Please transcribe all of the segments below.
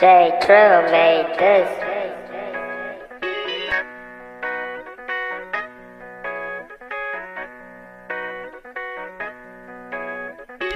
J. Trill made this.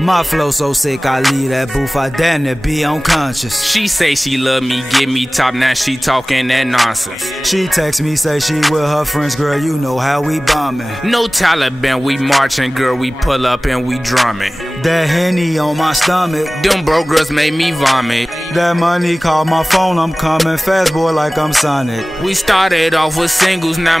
My flow so sick, I leave that booth, I damn near be unconscious. She say she love me, give me top, now she talking that nonsense. She text me, say she with her friends, girl, you know how we bombing. No Taliban, we marching, girl, we pull up and we drumming. That Henny on my stomach, Them broke girls made me vomit. that money call my phone, I'm coming fast, boy, like I'm Sonic. We started off with singles, now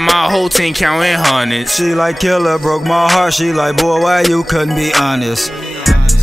my whole team counting hundreds. She like killer, broke my heart, she like, boy, why you couldn't be honest?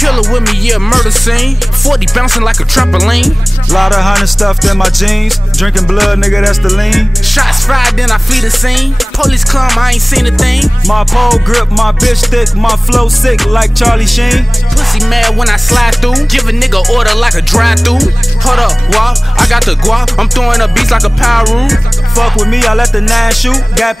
Killer with me, yeah, murder scene. 40 bouncing like a trampoline. Lot of honey stuffed in my jeans, drinking blood, nigga, that's the lean. Shots fired, then I flee the scene. Police come, I ain't seen a thing. My pole grip, my bitch thick, my flow sick like Charlie Sheen. Pussy mad when I slide through. Give a nigga order like a drive through. Hold up, wop, I got the guap. I'm throwing up beats like a power roof. Fuck with me, I let the nine shoot. Got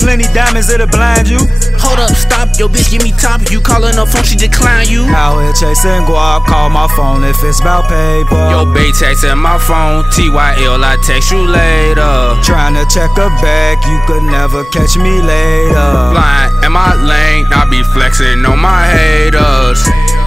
plenty diamonds, it'll blind you. Hold up, stop, yo bitch, give me top. You callin' her phone, she decline you. Out here chasing guap, call my phone if it's about paper. Yo, bae texting my phone. TYL, I text you later. Trying to check her back, you could never catch me later. Blind, am I lame? I be flexing on my haters.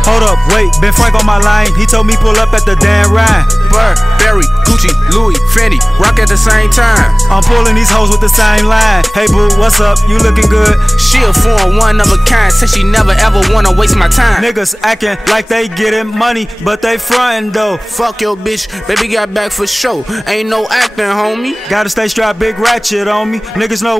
Hold up, wait, Ben Frank on my line. He told me pull up at the Dan Ryan. Burberry, Gucci, Louis, Fendi, rock at the same time. I'm pulling these hoes with the same line. Hey boo, what's up? You looking good? She a form one of a kind, said she never ever wanna waste my time. Niggas acting like they getting money, but they frontin' though. Fuck your bitch, baby got back for show. Ain't no acting, homie. Gotta stay strapped, big ratchet on me. Niggas know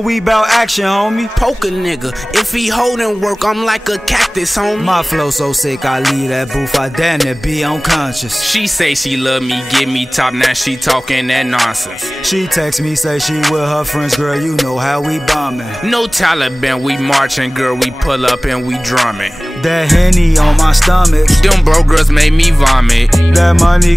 we bout action, homie. Poke a nigga, if he holdin' work, I'm like a cactus, homie. My flow so sick, I leave that booth, I damn near be unconscious. She say she love me, give me top, now she talking that nonsense. She text me, say she with her friends, girl, you know how we bombin'. No Taliban, we marching, girl, we pull up and we drumming. That Henny on my stomach, Them broke girls made me vomit. that money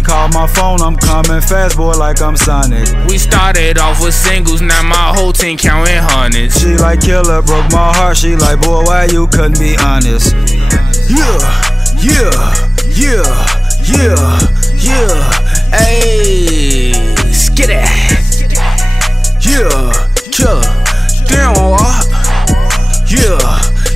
call my phone, I'm coming fast, boy, like I'm Sonic. We started off with singles, now my whole team counting hundreds. She like killer, broke my heart, she like, boy, why you couldn't be honest? Yeah, yeah, yeah, yeah, yeah. Ayy.